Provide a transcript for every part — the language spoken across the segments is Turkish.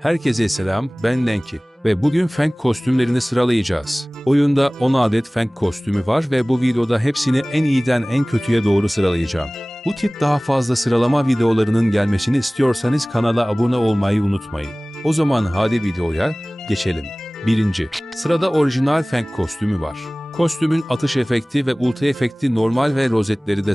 Herkese selam, ben Lenki ve bugün Feng kostümlerini sıralayacağız. Oyunda 10 adet Feng kostümü var ve bu videoda hepsini en iyiden en kötüye doğru sıralayacağım. Bu tip daha fazla sıralama videolarının gelmesini istiyorsanız kanala abone olmayı unutmayın. O zaman hadi videoya geçelim. 1. Sırada orijinal Feng kostümü var. Kostümün atış efekti ve ulti efekti normal ve rozetleri de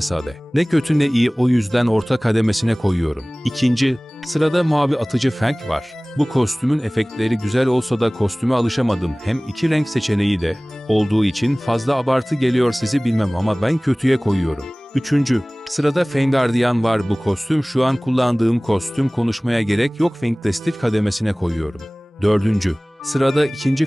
sade. Ne kötü ne iyi o yüzden orta kademesine koyuyorum. İkinci, sırada mavi atıcı Feng var. Bu kostümün efektleri güzel olsa da kostüme alışamadım. Hem iki renk seçeneği de olduğu için fazla abartı geliyor sizi bilmem ama ben kötüye koyuyorum. Üçüncü, sırada Feng Guardian var bu kostüm şu an kullandığım kostüm konuşmaya gerek yok Feng Destif kademesine koyuyorum. Dördüncü, sırada ikinci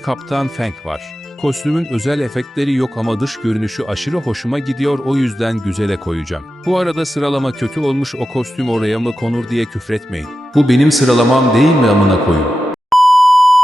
Kaptan Feng var. Kostümün özel efektleri yok ama dış görünüşü aşırı hoşuma gidiyor o yüzden güzele koyacağım. Bu arada sıralama kötü olmuş o kostüm oraya mı konur diye küfretmeyin. Bu benim sıralamam değil mi amına koyun?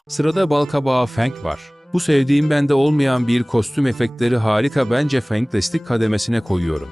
Sırada Balkabağı Feng var. Bu sevdiğim bende olmayan bir kostüm efektleri harika bence Feng Destik kademesine koyuyorum.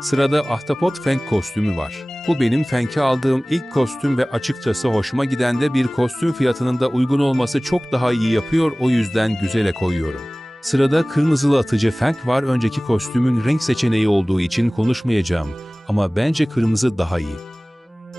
Sırada Ahtapot Feng kostümü var. Bu benim Feng'e aldığım ilk kostüm ve açıkçası hoşuma giden de bir kostüm fiyatının da uygun olması çok daha iyi yapıyor o yüzden güzele koyuyorum. Sırada kırmızılı atıcı Feng var önceki kostümün renk seçeneği olduğu için konuşmayacağım ama bence kırmızı daha iyi.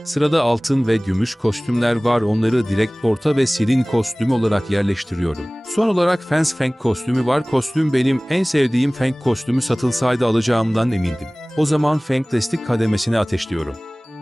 Sırada altın ve gümüş kostümler var onları direkt orta ve sirin kostüm olarak yerleştiriyorum. Son olarak Fence Feng kostümü var kostüm benim en sevdiğim Feng kostümü satılsaydı alacağımdan emindim. O zaman Feng Destik kademesine ateşliyorum.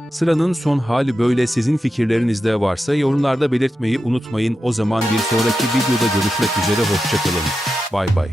Sıranın son hali böyle sizin fikirlerinizde varsa yorumlarda belirtmeyi unutmayın. O zaman bir sonraki videoda görüşmek üzere hoşçakalın. Bay bay.